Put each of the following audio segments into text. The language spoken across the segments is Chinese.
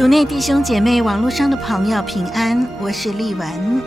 主内弟兄姐妹，网络上的朋友平安，我是丽文。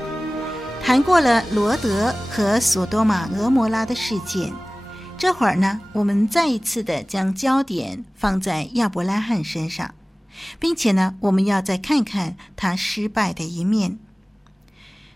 谈过了罗德和索多玛、蛾摩拉的事件，这会儿呢，我们再一次的将焦点放在亚伯拉罕身上，并且呢，我们要再看看他失败的一面。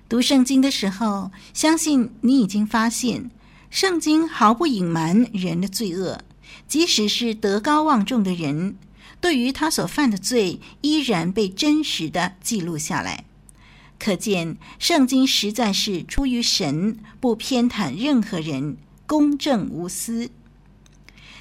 读圣经的时候，相信你已经发现，圣经毫不隐瞒人的罪恶，即使是德高望重的人。对于他所犯的罪，依然被真实的记录下来，可见圣经实在是出于神，不偏袒任何人，公正无私。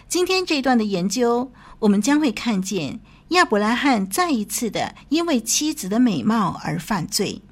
今天这段的研究，我们将会看见亚伯拉罕再一次的因为妻子的美貌而犯罪，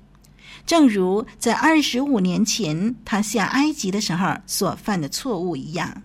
正如在二十五年前他下埃及的时候所犯的错误一样。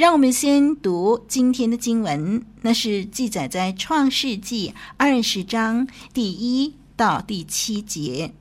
让我们先读今天的经文，那是记载在创世纪二十章第一到第七节。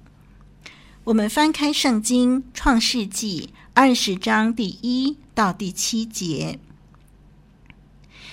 我们翻开圣经创世纪二十章第一到第七节，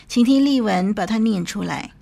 请听例文把它念出来。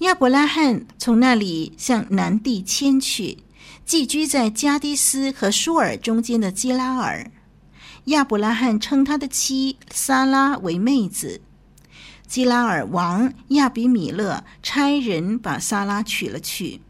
亚伯拉罕从那里向南地迁去，寄居在迦低斯和舒尔中间的基拉尔。亚伯拉罕称他的妻撒拉为妹子。基拉尔王亚比米勒差人把撒拉娶了去，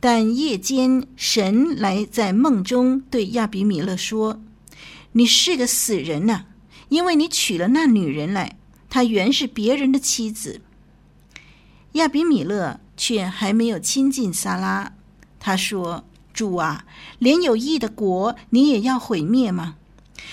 但夜间神来在梦中对亚比米勒说：“你是个死人呐，因为你娶了那女人来，她原是别人的妻子。”亚比米勒却还没有亲近撒拉，他说：“主啊，连有义的国你也要毁灭吗？”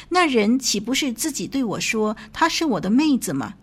那人岂不是自己对我说她是我的妹子吗？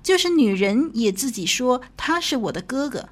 就是女人也自己说他是我的哥哥。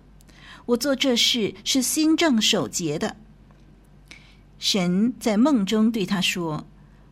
我做这事是心正守节的。神在梦中对他说：“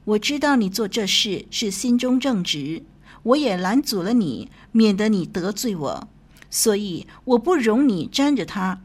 我知道你做这事是心中正直，我也拦阻了你，免得你得罪我，所以我不容你沾着他。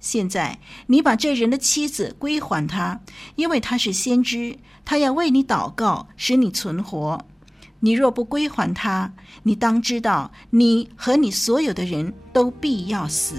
现在你把这人的妻子归还他，因为他是先知。”他要为你祷告，使你存活。你若不归还他，你当知道，你和你所有的人都必要死。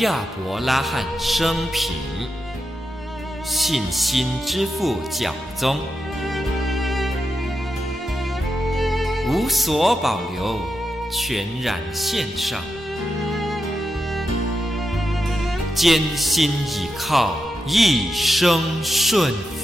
亚伯拉罕生平，信心之父教宗。无所保留，全然献上，艰辛倚靠，一生顺服。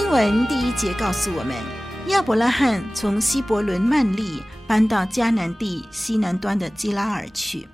文第一节告诉我们，亚伯拉罕从希伯伦曼利搬到迦南地西南端的基拉尔去。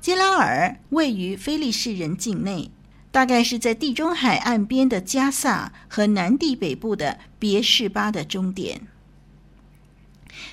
基拉尔位于非利士人境内，大概是在地中海岸边的加萨和南地北部的别是巴的终点。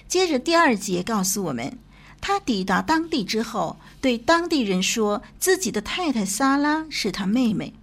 接着第二节告诉我们，他抵达当地之后，对当地人说自己的太太撒拉是他妹妹。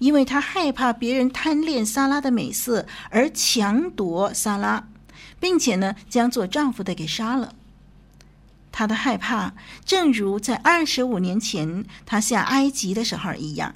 因为他害怕别人贪恋萨拉的美色而强夺萨拉，并且呢，将做丈夫的给杀了。他的害怕，正如在二十五年前他下埃及的时候一样。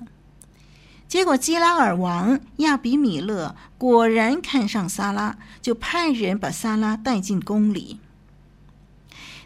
结果基拉尔王亚比米勒果然看上萨拉，就派人把萨拉带进宫里。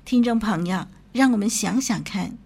听众朋友，让我们想想看，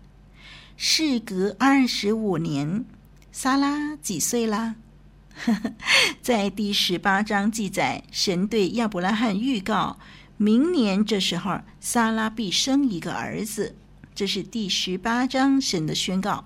事隔二十五年。撒拉几岁啦？在第十八章记载，神对亚伯拉罕预告，明年这时候撒拉必生一个儿子。这是第十八章神的宣告。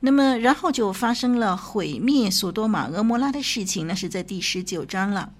那么，然后就发生了毁灭索多玛、蛾摩拉的事情，那是在第十九章了。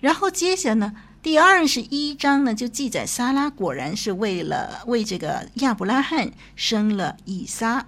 然后接下来呢，第二十一章呢就记载，撒拉果然是为了为这个亚伯拉罕生了以撒。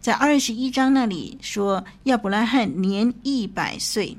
在二十一章那里说，亚伯拉罕年一百岁。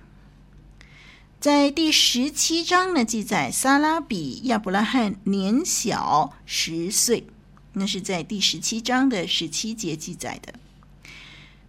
在第十七章呢，记载撒拉比亚伯拉罕年小十岁，那是在第十七章的十七节记载的。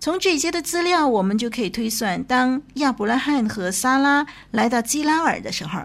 从这些的资料，我们就可以推算，当亚伯拉罕和撒拉来到基拉尔的时候，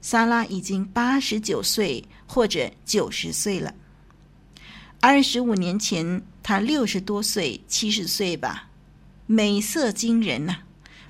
撒拉已经八十九岁或者九十岁了。二十五年前，他六十多岁，七十岁吧，美色惊人呐、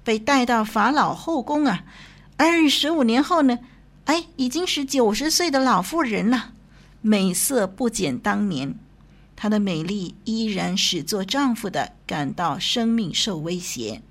被带到法老后宫啊。二十五年后呢，哎，已经是九十岁的老妇人了，美色不减当年。她的美丽依然使做丈夫的感到生命受威胁，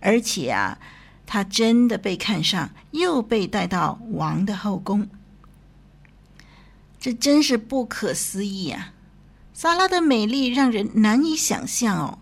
而且啊，她真的被看上，又被带到王的后宫，这真是不可思议啊！撒拉的美丽让人难以想象哦。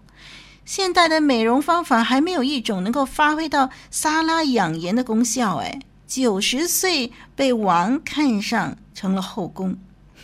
现代的美容方法还没有一种能够发挥到撒拉养颜的功效。哎，九十岁被王看上，成了后宫。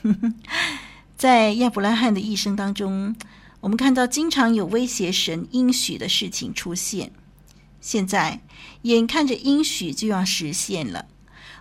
在亚伯拉罕的一生当中，我们看到经常有威胁神应许的事情出现。现在眼看着应许就要实现了，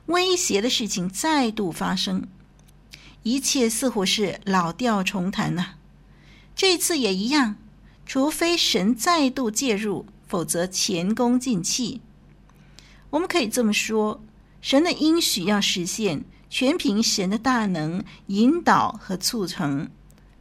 威胁的事情再度发生。一切似乎是老调重弹呐、啊，这次也一样。除非神再度介入，否则前功尽弃。我们可以这么说：神的应许要实现，全凭神的大能引导和促成，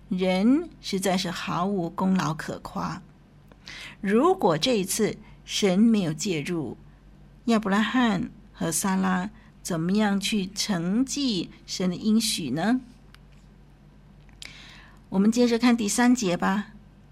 人实在是毫无功劳可夸。如果这一次神没有介入，亚伯拉罕和撒拉。怎么样去承继神的应许呢？我们接着看第三节吧。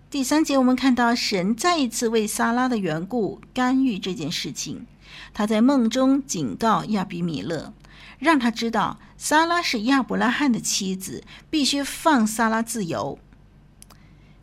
第三节我们看到神再一次为撒拉的缘故干预这件事情。他在梦中警告亚比米勒，让他知道撒拉是亚伯拉罕的妻子，必须放撒拉自由。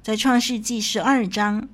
在创世纪十二章，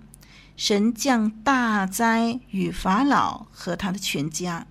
神降大灾与法老和他的全家。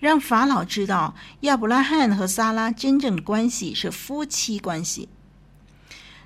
让法老知道亚伯拉罕和撒拉真正的关系是夫妻关系。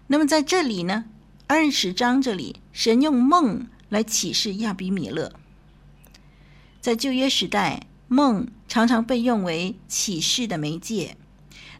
那么在这里呢，二十章这里，神用梦来启示亚比米勒。在旧约时代，梦常常被用为启示的媒介，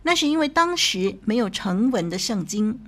那是因为当时没有成文的圣经。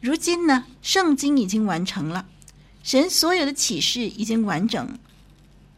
如今呢，圣经已经完成了，神所有的启示已经完整。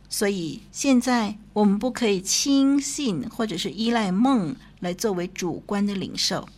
所以现在我们不可以轻信或者是依赖梦来作为主观的领受。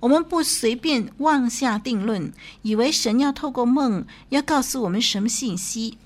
我们不随便妄下定论，以为神要透过梦要告诉我们什么信息。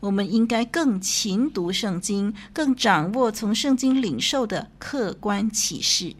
我们应该更勤读圣经，更掌握从圣经领受的客观启示。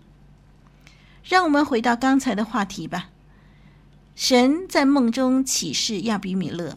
让我们回到刚才的话题吧。神在梦中启示亚比米勒。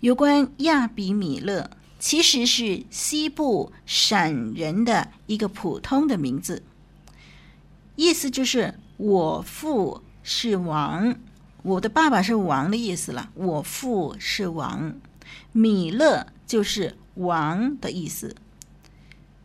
有关亚比米勒，其实是西部闪人的一个普通的名字，意思就是我父是王，我的爸爸是王的意思了。我父是王，米勒就是王的意思。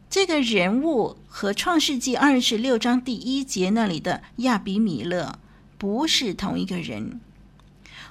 这个人物和创世纪二十六章第一节那里的亚比米勒不是同一个人。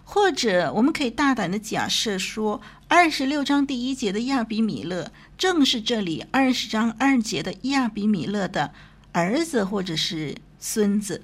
或者，我们可以大胆的假设说，二十六章第一节的亚比米勒，正是这里二十章二节的亚比米勒的儿子或者是孙子。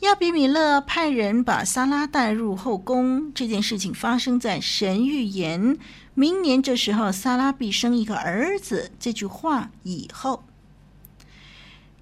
亚比米勒派人把撒拉带入后宫，这件事情发生在神预言明年这时候撒拉必生一个儿子这句话以后，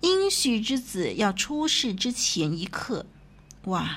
应许之子要出世之前一刻，哇！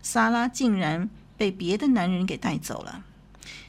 撒拉竟然被别的男人给带走了，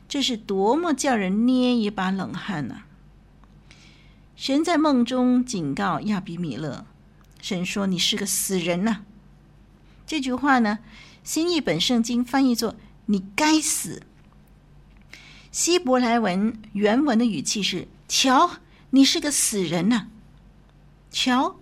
这是多么叫人捏一把冷汗呐！神在梦中警告亚比米勒，神说：“你是个死人呐！”这句话呢，新译本圣经翻译作：“你该死。”希伯来文原文的语气是：“瞧，你是个死人呐、！”瞧，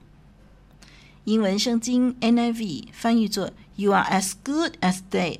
英文圣经 NIV 翻译作 “You are as good as dead”。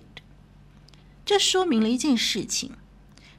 这说明了一件事情：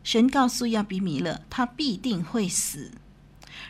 神告诉亚比米勒，他必定会死。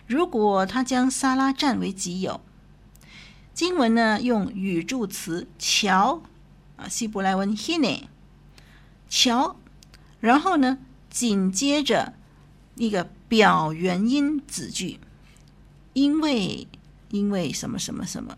如果他将撒拉占为己有，经文呢用语助词“瞧”啊，希伯来文 “hine”，瞧，然后呢紧接着一个表原因子句，因为因为什么什么什么，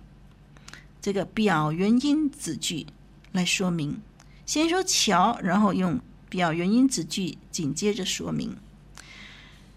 这个表原因子句来说明，先说“瞧”，然后用表原因子句紧接着说明。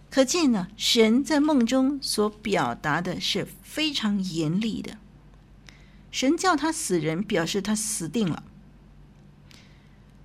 可见呢，神在梦中所表达的是非常严厉的。神叫他死人，表示他死定了。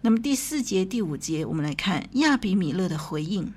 那么第四节、第五节，我们来看亚比米勒的回应。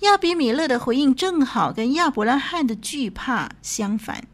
亚比米勒的回应正好跟亚伯拉罕的惧怕相反。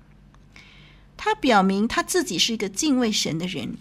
他表明他自己是一个敬畏神的人，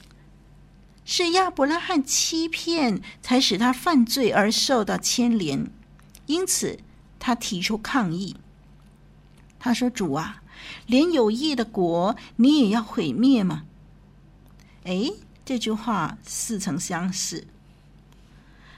是亚伯拉罕欺骗才使他犯罪而受到牵连，因此。他提出抗议，他说：“主啊，连有益的国你也要毁灭吗？”哎，这句话似曾相识。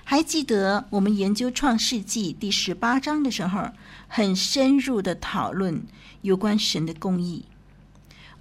还记得我们研究创世纪第十八章的时候，很深入的讨论有关神的公义。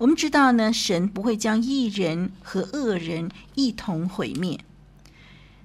我们知道呢，神不会将义人和恶人一同毁灭。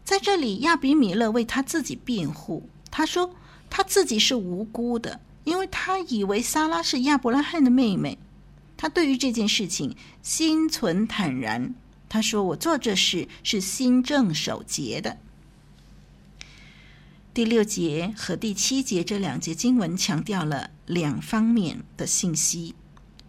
在这里，亚比米勒为他自己辩护，他说。他自己是无辜的，因为他以为撒拉是亚伯拉罕的妹妹。他对于这件事情心存坦然。他说：“我做这事是心正守节的。”第六节和第七节这两节经文强调了两方面的信息，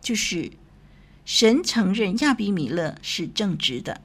就是神承认亚比米勒是正直的，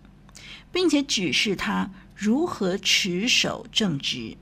并且指示他如何持守正直。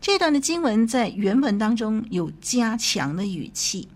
这段的经文在原文当中有加强的语气，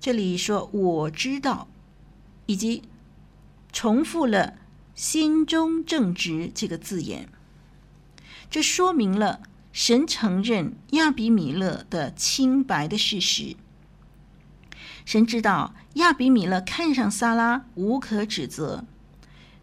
这里说“我知道”，以及重复了“心中正直”这个字眼，这说明了神承认亚比米勒的清白的事实。神知道亚比米勒看上撒拉无可指责，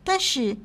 但是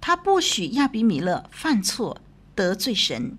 他不许亚比米勒犯错。得罪神，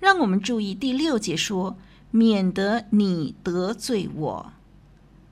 让我们注意第六节说：“免得你得罪我。”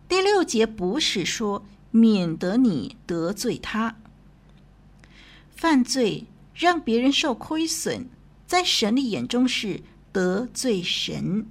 第六节不是说免得你得罪他。犯罪让别人受亏损，在神的眼中是得罪神。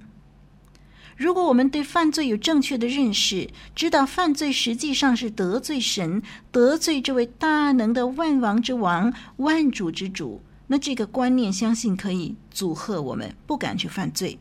如果我们对犯罪有正确的认识，知道犯罪实际上是得罪神，得罪这位大能的万王之王、万主之主。那这个观念，相信可以阻吓我们不敢去犯罪。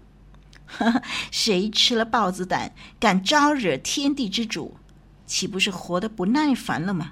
谁吃了豹子胆，敢招惹天地之主，岂不是活得不耐烦了吗？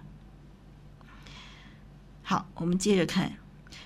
好，我们接着看，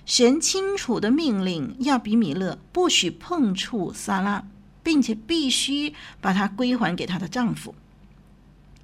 神清楚的命令亚比米勒不许碰触撒拉，并且必须把她归还给她的丈夫，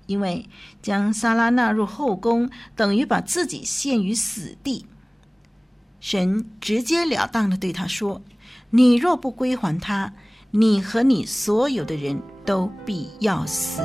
因为将莎拉纳入后宫，等于把自己陷于死地。神直截了当的对他说：“你若不归还她，你和你所有的人都必要死。”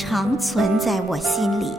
常存在我心里。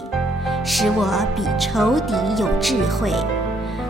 使我比仇敌有智慧，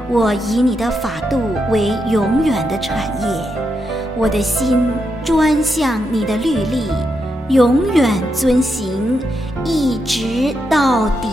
我以你的法度为永远的产业，我的心专向你的律例，永远遵行，一直到底。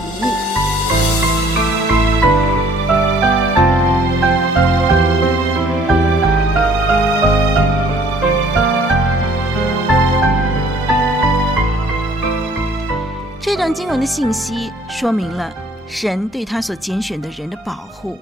文的信息说明了神对他所拣选的人的保护，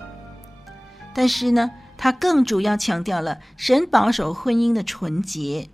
但是呢，他更主要强调了神保守婚姻的纯洁。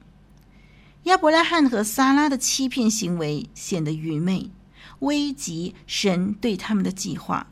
亚伯拉罕和撒拉的欺骗行为显得愚昧，危及神对他们的计划。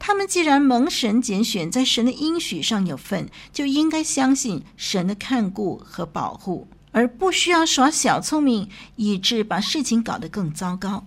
他们既然蒙神拣选，在神的应许上有份，就应该相信神的看顾和保护，而不需要耍小聪明，以致把事情搞得更糟糕。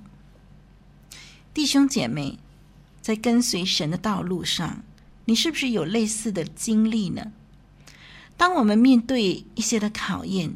弟兄姐妹，在跟随神的道路上，你是不是有类似的经历呢？当我们面对一些的考验，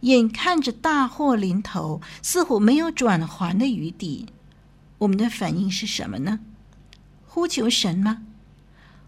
眼看着大祸临头，似乎没有转圜的余地，我们的反应是什么呢？呼求神吗？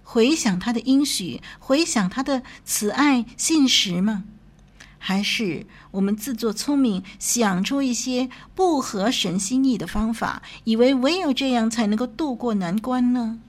回想他的应许，回想他的慈爱信实吗？还是我们自作聪明，想出一些不合神心意的方法，以为唯有这样才能够渡过难关呢？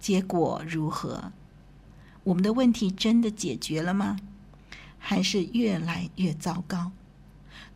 结果如何？我们的问题真的解决了吗？还是越来越糟糕？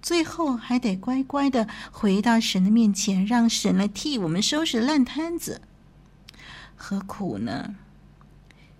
最后还得乖乖的回到神的面前，让神来替我们收拾烂摊子。何苦呢？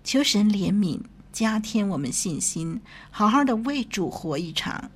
求神怜悯，加添我们信心，好好的为主活一场，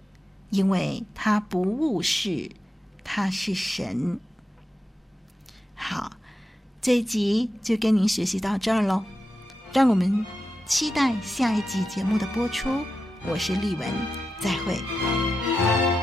因为他不误事，他是神。好，这一集就跟您学习到这儿喽，让我们期待下一集节目的播出。我是丽文，再会。